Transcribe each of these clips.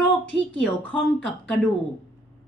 รคที่เกี่ยวข้องกับกระดูก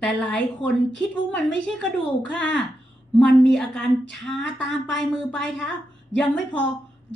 แต่หลายคนคิดว่ามันไม่ใช่กระดูกค่ะ มันมีอาการชาตามปลายมือปลายเท้า ยังไม่พอ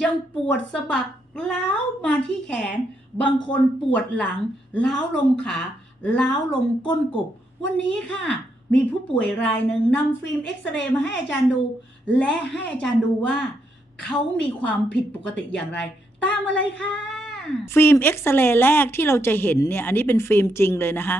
ยังปวดสะบักล้าวมาที่แขน บางคนปวดหลังล้าวลงขาล้าวลงก้นกบ วันนี้ค่ะ มีผู้ป่วยรายหนึ่งนำฟิล์มเอ็กซเรย์มาให้อาจารย์ดู และให้อาจารย์ดูว่า เขามีความผิดปกติอย่างไร ตามมาเลยค่ะ ฟิล์มเอ็กซเรย์แรกที่เราจะเห็นเนี่ย อันนี้เป็นฟิล์มจริงเลยนะคะ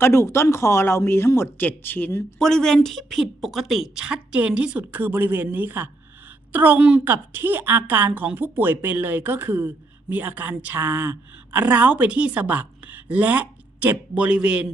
กระดูกต้นคอเรามีทั้งหมด 7 ชิ้น บริเวณที่ผิดปกติชัดเจนที่สุดคือบริเวณนี้ค่ะ ตรงกับที่อาการของผู้ป่วยเป็นเลยก็คือ มีอาการชา ร้าวไปที่สะบัก และเจ็บบริเวณ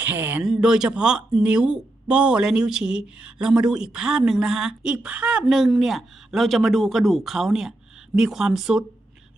แขนโดยเฉพาะนิ้วโป้และนิ้วชี้ เรามาดูอีกภาพหนึ่งนะคะ อีกภาพหนึ่งเนี่ย เราจะมาดูกระดูกเขาเนี่ย มีความซุด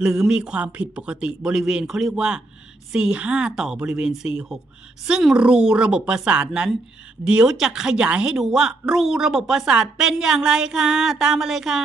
หรือมีความผิดปกติบริเวณเขาเรียกว่า C5 ต่อบริเวณ C6 ซึ่งรูระบบประสาทนั้น เดี๋ยวจะขยายให้ดูว่า รูระบบประสาทเป็นอย่างไรค่ะตามมาเลยค่ะ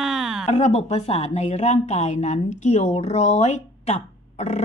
ระบบประสาทในร่างกายนั้นเกี่ยวร้อยกับ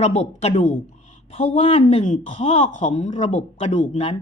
ระบบกระดูก เพราะว่าหนึ่งข้อของระบบกระดูกนั้น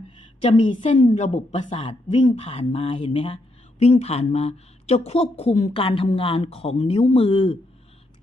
จะมีเส้นระบบประสาทวิ่งผ่านมาเห็นไหมคะวิ่งผ่านมาจะควบคุมการทำงานของนิ้วมือ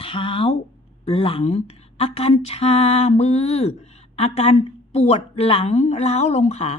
เท้า หลัง อาการชามือ อาการปวดหลังล้าวลงขา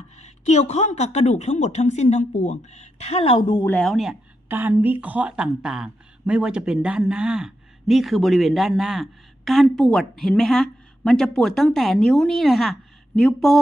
เกี่ยวข้องกับกระดูกทั้งหมดทั้งสิ้นทั้งปวง ถ้าเราดูแล้วเนี่ยการวิเคราะห์ต่างๆ ไม่ว่าจะเป็นด้านหน้า นี่คือบริเวณด้านหน้า การปวดเห็นไหมคะมันจะปวดตั้งแต่นิ้วนี่เลยค่ะนิ้วโป้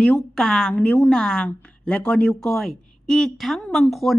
นิ้วกลาง นิ้วนาง และก็นิ้วก้อย อีกทั้งบางคน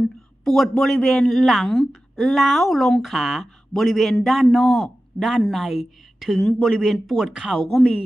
ปวดบริเวณหลังล้าวลงขาบริเวณด้านนอก ด้านใน ถึงบริเวณปวดเข่าก็มี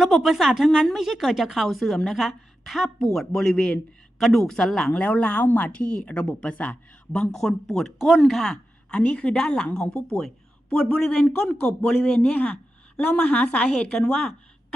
ระบบประสาททั้งนั้นไม่ใช่เกิดจากเข่าเสื่อมนะคะ ถ้าปวดบริเวณกระดูกสันหลังแล้วล้าวมาที่ระบบประสาท บางคนปวดก้นค่ะ อันนี้คือด้านหลังของผู้ป่วย ปวดบริเวณก้นกบบริเวณนี้ค่ะ เรามาหาสาเหตุกันว่า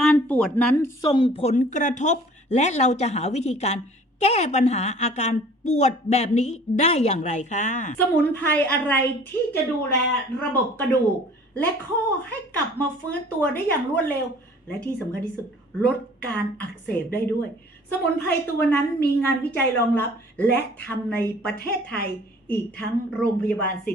การปวดนั้นส่งผลกระทบ และเราจะหาวิธีการ แก้ปัญหาอาการปวดแบบนี้ได้อย่างไรคะ สมุนไพรอะไรที่จะดูแลระบบกระดูก และข้อให้กลับมาฟื้นตัวได้อย่างรวดเร็ว และที่สำคัญที่สุดลดการอักเสบได้ด้วย สมุนไพรตัวนั้นมีงานวิจัยรองรับ และทำในประเทศไทยอีกทั้งโรงพยาบาลศิ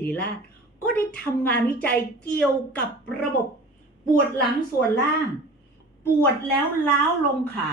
ริราช ก็ได้ทำงานวิจัยเกี่ยวกับระบบปวดหลังส่วนล่าง ปวดแล้วล้าวลงขา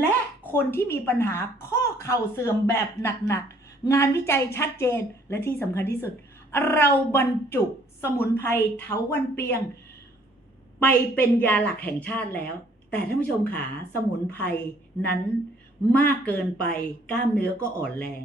และคนที่มีปัญหาข้อ เข่าเสื่อมแบบหนักๆ งานวิจัยชัดเจนและที่สำคัญที่สุด เราบรรจุสมุนไพรเถาวันเปียง ไปเป็นยาหลักแห่งชาติแล้ว แต่ท่านผู้ชมขาสมุนไพรนั้นมากเกินไปกล้ามเนื้อก็อ่อนแรง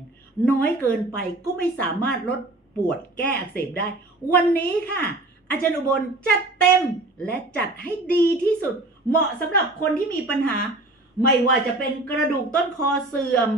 น้อยเกินไปก็ไม่สามารถลดปวดแก้อักเสบได้ วันนี้ค่ะ อาจารย์อุบลจัดเต็มและจัดให้ดีที่สุด เหมาะสำหรับคนที่มีปัญหา ไม่ว่าจะเป็นกระดูกต้นคอเสื่อม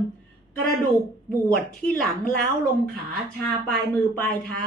กระดูกปวดที่หลังล้าวลงขาชาปลายมือปลายเท้า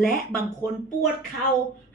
และบางคนปวดเขา่า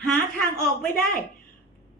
หาทางออกไม่ได้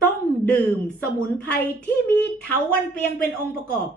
ต้องดื่มสมุนไพรที่มีเถาวันเปียงเป็นองค์ประกอบ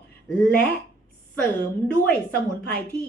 และเสริมด้วยสมุนไพรที่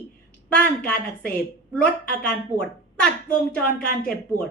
ต้านการอักเสบ ลดอาการปวด ตัดวงจรการเจ็บปวด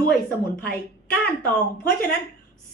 ด้วยสมุนไพรก้านตอง เพราะฉะนั้น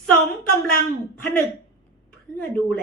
สองกำลังผนึกเพื่อดูแล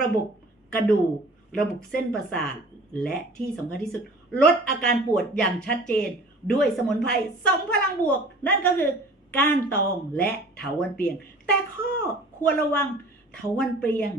ระบบกระดูก ระบบเส้นประสาท และที่สำคัญที่สุด ลดอาการปวดอย่างชัดเจน ด้วยสมุนไพรสองพลังบวก นั่นก็คือก้านตองและเถาวันเปียง แต่ข้อควรระวังเถาวันเปียง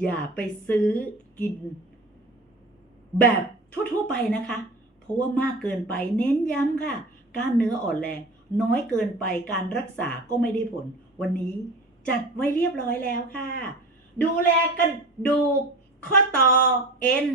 อย่าไปซื้อกิน แบบทั่วๆไปนะคะ เพราะว่ามากเกินไปเน้นย้ำค่ะกล้ามเนื้ออ่อนแรง น้อยเกินไปการรักษาก็ไม่ได้ผล วันนี้จัดไว้เรียบร้อยแล้วค่ะ ดูแลกระดูก ข้อต่อเอ็น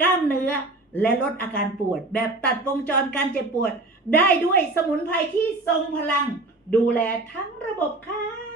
กล้ามเนื้อ และลดอาการปวด แบบตัดวงจรการเจ็บปวด ได้ด้วยสมุนไพรที่ทรงพลัง ดูแลทั้งระบบค่ะ